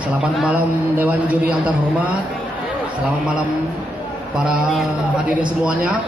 Selamat malam Dewan Juri yang terhormat. Selamat malam para hadirin semuanya.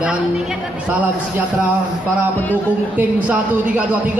Dan salam sejahtera para pendukung tim 1323.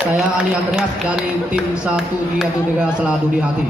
Saya Ali Andreas dari tim 1323 selalu di hati.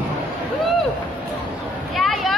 加油！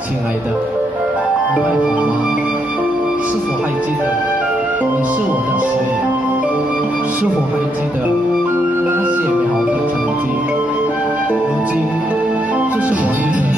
亲爱的，你还好吗？是否还记得 你是我的誓言？是否还记得那些美好的曾经？如今，这是我一人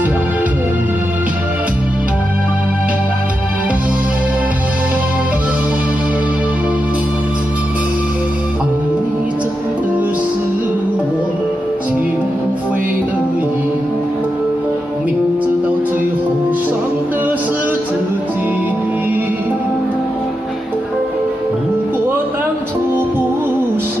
当初不是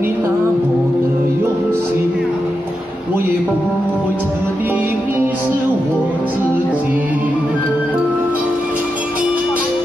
你那么的用心，我也不会彻底迷失我自己。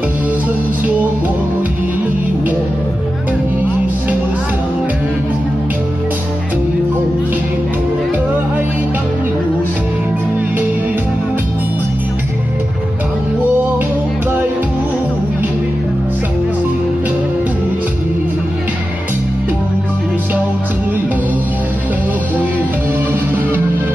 你曾说过你我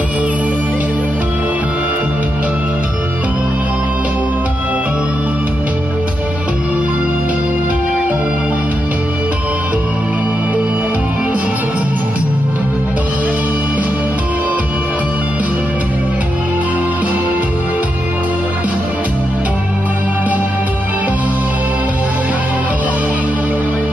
Thank you.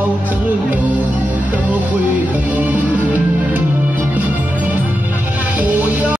到自由。